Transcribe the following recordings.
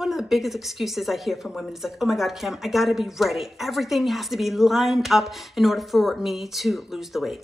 one of the biggest excuses I hear from women is like, oh my God, Kim, I gotta be ready. Everything has to be lined up in order for me to lose the weight.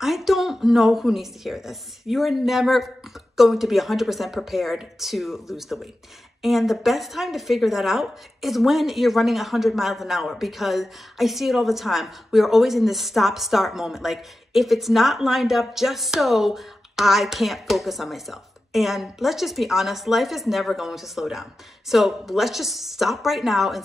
I don't know who needs to hear this. You are never going to be 100% prepared to lose the weight. And the best time to figure that out is when you're running 100 miles an hour because I see it all the time. We are always in this stop start moment. Like, if it's not lined up just so I can't focus on myself. And let's just be honest, life is never going to slow down. So let's just stop right now and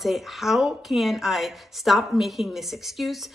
say, how can I stop making this excuse?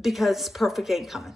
Because perfect ain't coming.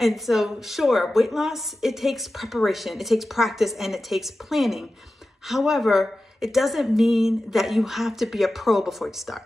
And so, sure, weight loss, it takes preparation, it takes practice, and it takes planning. However, it doesn't mean that you have to be a pro before you start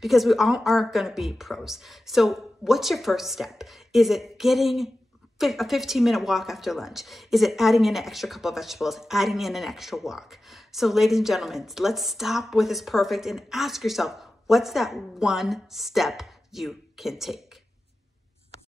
because we all aren't going to be pros. So, what's your first step? Is it getting a 15 minute walk after lunch? Is it adding in an extra couple of vegetables, adding in an extra walk? So, ladies and gentlemen, let's stop with this perfect and ask yourself, what's that one step you can take?